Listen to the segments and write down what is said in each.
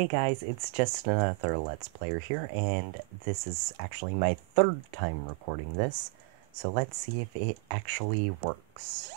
Hey guys, it's just another Let's Player here, and this is actually my third time recording this, so let's see if it actually works.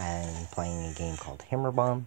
I'm playing a game called Hammer Bomb,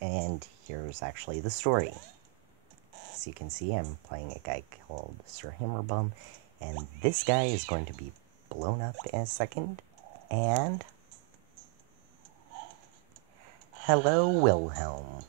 and here's actually the story. As you can see, I'm playing a guy called Sir Hammer Bomb, and this guy is going to be blown up in a second, and... Hello, Wilhelm.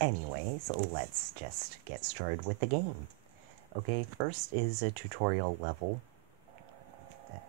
Anyways, let's just get started with the game. Okay, first is a tutorial level,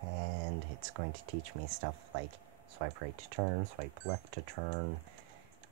and it's going to teach me stuff like swipe right to turn, swipe left to turn,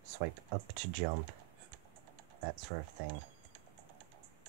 swipe up to jump, that sort of thing.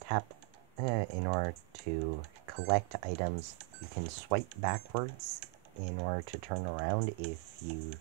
Tap uh, in order to collect items. You can swipe backwards in order to turn around if you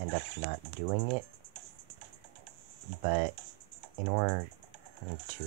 end up not doing it. But in order to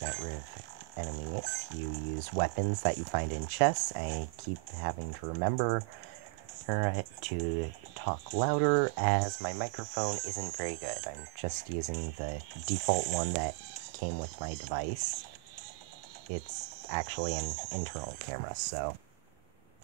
get rid of enemies, you use weapons that you find in chests. I keep having to remember uh, to talk louder as my microphone isn't very good. I'm just using the default one that came with my device. It's actually an internal camera, so,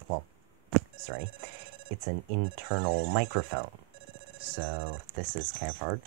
well, sorry. It's an internal microphone, so this is kind of hard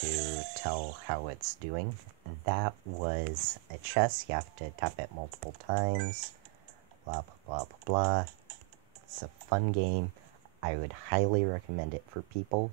to tell how it's doing. That was a chess. You have to tap it multiple times. Blah, blah, blah, blah, blah. It's a fun game. I would highly recommend it for people.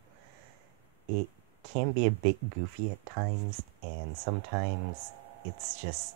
It can be a bit goofy at times, and sometimes it's just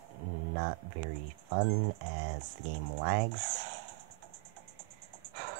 not very fun as the game lags.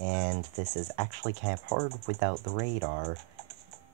And this is actually kind of hard without the radar,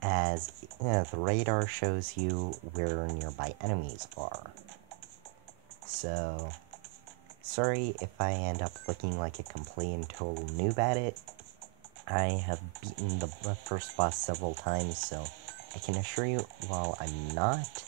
as you know, the radar shows you where nearby enemies are. So, sorry if I end up looking like a complete and total noob at it. I have beaten the first boss several times, so I can assure you, while I'm not,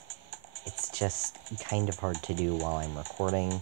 it's just kind of hard to do while I'm recording.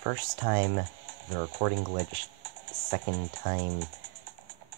First time, the recording glitched. Second time,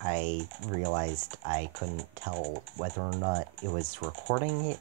I realized I couldn't tell whether or not it was recording it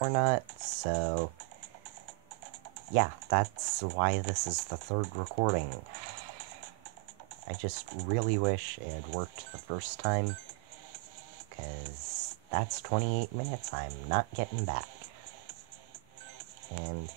or not, so yeah, that's why this is the third recording. I just really wish it had worked the first time, because that's 28 minutes I'm not getting back. And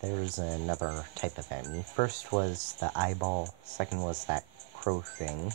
there's another type of enemy. First was the eyeball, second was that crow thing.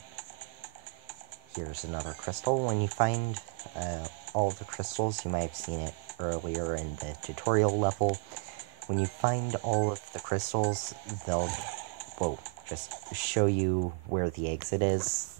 Here's another crystal. When you find uh, all the crystals, you might have seen it earlier in the tutorial level. When you find all of the crystals, they'll, whoa, just show you where the exit is.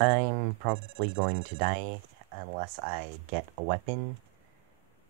I'm probably going to die unless I get a weapon,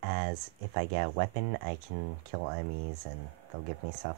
as if I get a weapon, I can kill enemies and they'll give me stuff.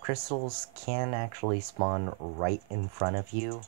Crystals can actually spawn right in front of you,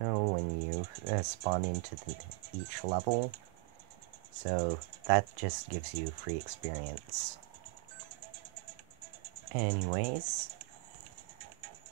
when you uh, spawn into the, each level. So that just gives you free experience. Anyways.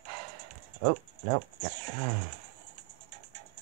Oh, no. Yeah.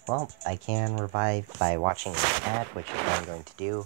Well, I can revive by watching the ad, which is what I'm going to do.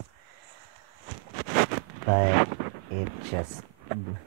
But it just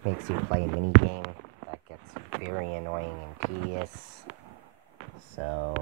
makes you play a mini game that gets very annoying and tedious. So,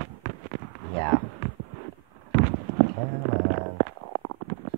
yeah. Come on.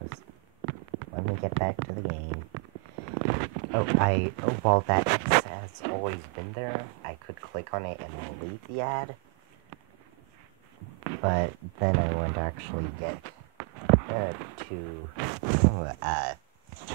Just let me get back to the game. Oh, I, oh, while that X has always been there, I could click on it and delete the ad. But then I wouldn't actually get uh, to, uh,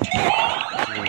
soon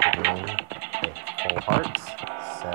to game with full hearts. So,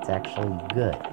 it's actually good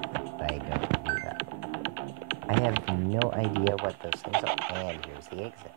I have no idea what those things are. And here's the exit.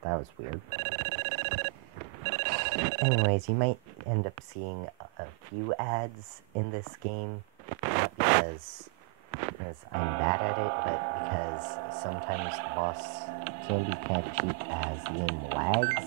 That was weird. Anyways, you might end up seeing a few ads in this game. Not because, because I'm bad at it, but because sometimes the boss can be kind of cheap as the game lags.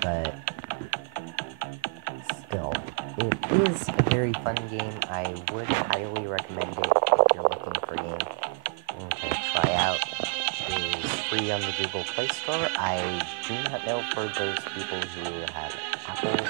But it is a very fun game. I would highly recommend it if you're looking for a game to try out. It is free on the Google Play Store. I do not know for those people who have Apple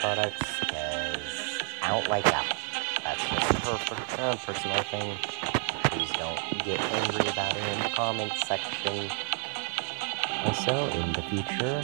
products, because I don't like Apple. That's just a uh, personal thing. Please don't get angry about it in the comments section. Also, in the future,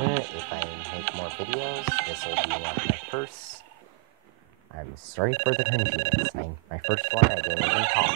uh, if I make more videos, this will be one of my first. I'm sorry for the cringiness. I, my first one, I didn't even talk.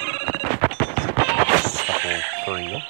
Couple free.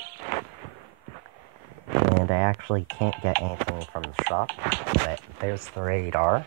And I actually can't get anything from the shop, but there's the radar.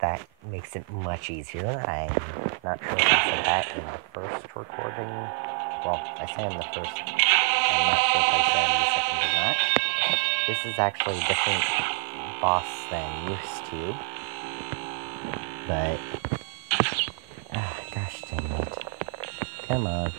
That makes it much easier. I'm not sure if I said that in the first recording. Well, I said in the first. I'm not sure if I said in the second or not. This is actually a different boss than used to. But... Ah, gosh dang it. Come on.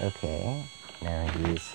Okay, now he's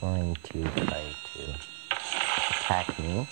going to try to attack me.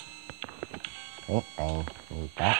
Wait, I need that.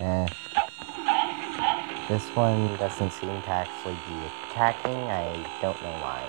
Uh, this one doesn't seem to actually be attacking. I don't know why.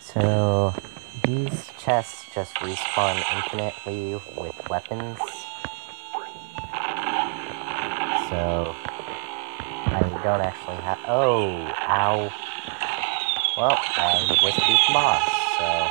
So, chests just respawn infinitely with weapons. So, I don't actually have- Oh! Ow! Well, I was the boss, so...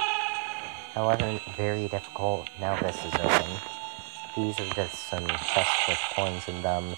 That wasn't very difficult. Now this is open. These are just some chests with coins in them.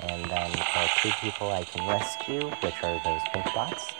And then there are two people I can rescue, which are those pink dots.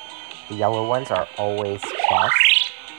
The yellow ones are always chests.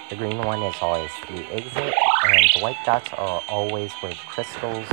The green one is always the exit. And the white dots are always where the crystals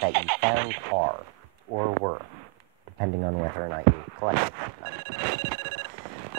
that you found are, or were, depending on whether or not you collected them.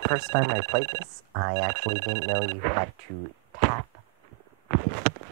First time I played this, I actually didn't know you had to tap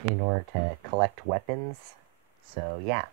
in order to collect weapons. So, yeah.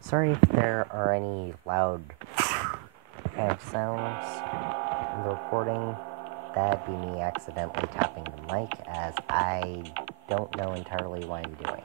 Sorry if there are any loud kind of sounds in the recording. That'd be me accidentally tapping the mic, as I don't know entirely what I'm doing.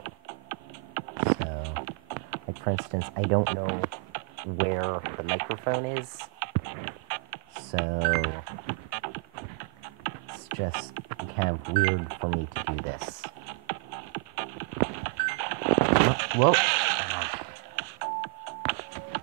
So, like for instance, I don't know where the microphone is. So, it's just kind of weird for me to do this. Whoa!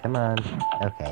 Come on. Okay.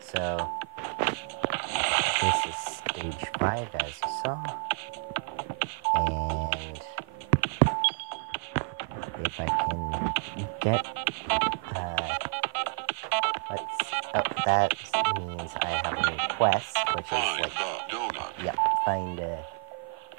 So, stage 5, as you saw. And if I can get, uh, let's, oh, that means I have a new quest, which is like, yep, find a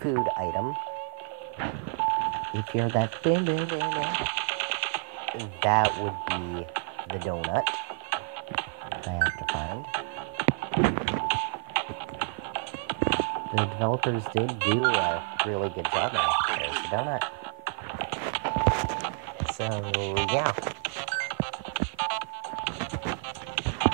food item. If you're that, that would be the donut Developers did do a really good job now. There's the donut. So, yeah.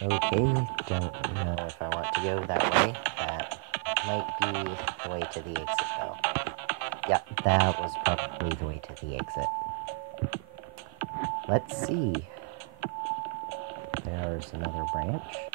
Okay, don't know if I want to go that way. That might be the way to the exit, though. Yep, that was probably the way to the exit. Let's see. There's another branch.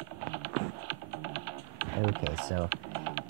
Okay, so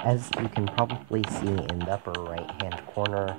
as you can probably see in the upper right hand corner,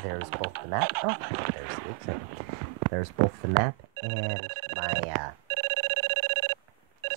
there's both the map. Oh, there's the exit. There's both the map and my, uh,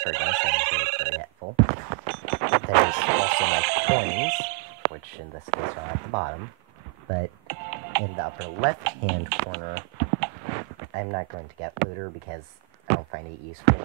sorry guys, I'm very forgetful. There's also my coins, which in this case are at the bottom, but in the upper left hand corner, I'm not going to get looter because I don't find it useful.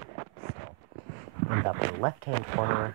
So, in the upper left-hand corner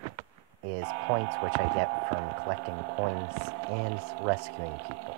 is points which I get from collecting coins and rescuing people.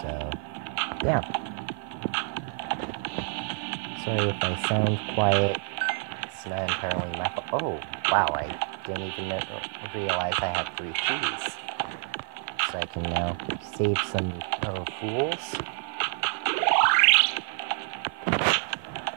So, yeah. Sorry if I sound quiet. It's not entirely my fault. Oh, wow, I didn't even realize I had three keys. So I can now save some uh, fools.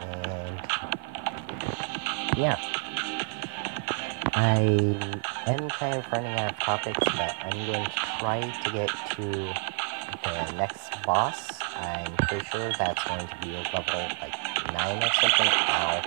And, yeah. I am kind of running out of topics, but I'm going to try to get to the next boss. I'm pretty sure that's going to be a level, like, 9 or something. Ow.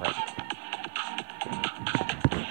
right.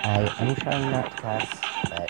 I am trying not to cuss, but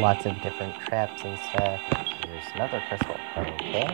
lots of different traps and stuff. There's another crystal. Okay.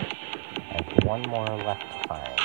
I have one more left to find.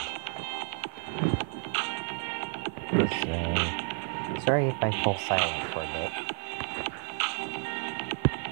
So, sorry if I fall silent for a bit.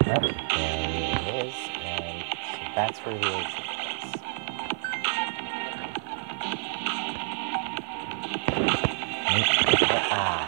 Oh, there it is, and so that's where the exit is. Ah.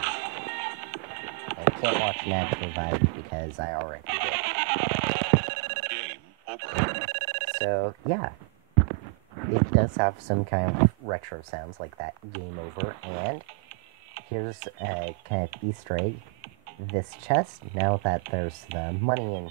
I can't watch Nat revive because I already did. So, yeah. It does have some kind of retro sounds like that game over, and here's a kind of Easter egg. This chest, now that there's the money in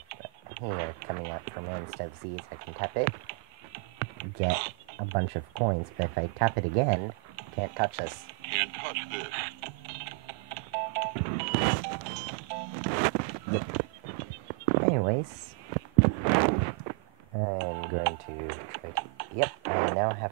here coming up from it instead of Z's, I can tap it, get a bunch of coins, but if I tap it again, can't touch this. Can't touch this. Yep. Anyways,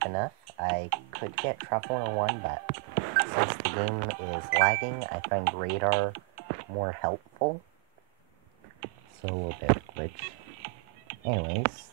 have enough. I could get Trap 101, but since the game is lagging, I find radar more helpful. So bit of glitch. Anyways.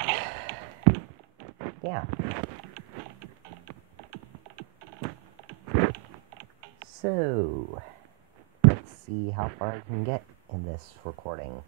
Yeah. So, let's see how far I can get in this recording.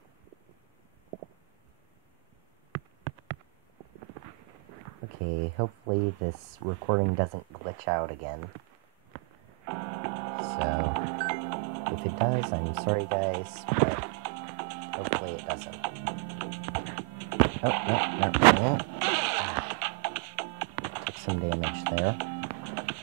Okay, hopefully this recording doesn't glitch out again. So, if it does, I'm sorry guys, but hopefully it doesn't. Oh, no, no, no. Ah. Took some damage there.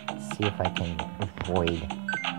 Let's see if I can avoid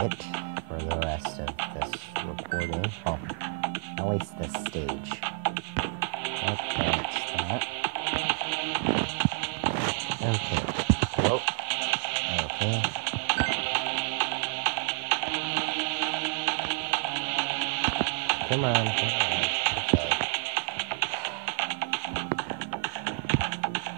it for the rest of this recording. Well, at least this stage. Okay, Come on.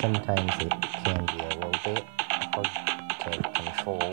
Sometimes it can be a little bit hard to control.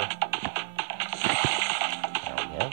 There we go.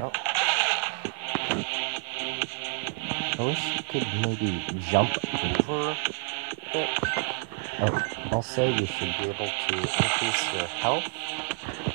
Oh. I wish you could maybe jump over it. Also you should be able to increase your health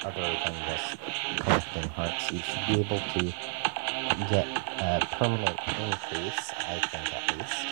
other than just collecting hearts. You should be able to get a permanent increase, I think at least.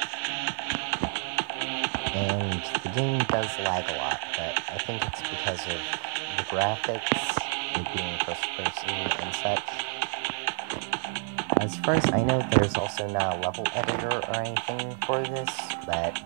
And the game does lag a lot, but I think it's because of the graphics, it being first person and such. As far as I know, there's also not a level editor or anything for this, but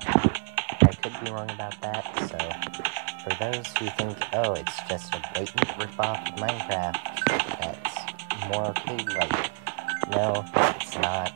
Be wrong about that, so for those who think, oh, it's just a blatant ripoff of Minecraft that's more arcade-like, no, it's not.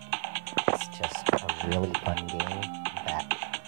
It's just a really fun game that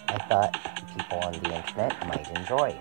I thought people on the internet might enjoy.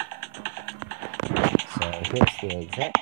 So here's the exit.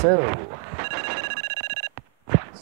So,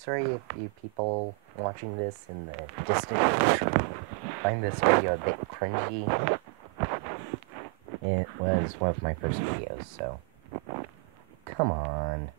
sorry if you people watching this in the distant future find this video a bit cringy. It was one of my first videos, so come on.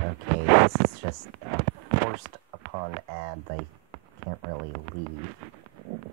Okay, this is just a forced upon ad they can't really leave.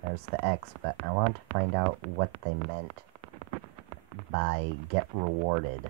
There's the X, but I want to find out what they meant by get rewarded.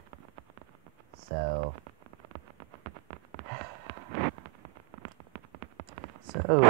So. So.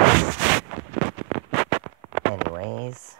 Anyways.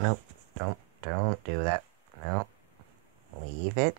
Nope. Don't, don't do that. Nope. Leave it.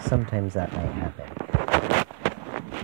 Sometimes that might happen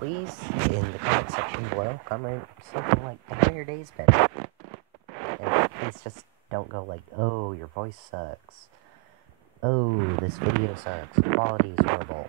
please, in the comment section below, comment something like, how your days been? And please just don't go like, oh, your voice sucks. Oh, this video sucks. The quality is horrible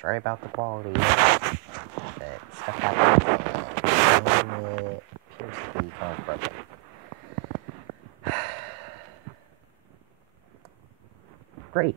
sorry about the quality, but stuff happens, and it appears to be kind of broken. Great.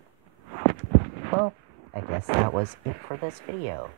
Well, I guess that was it for this video.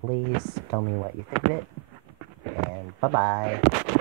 Please tell me what you think of it, and bye-bye.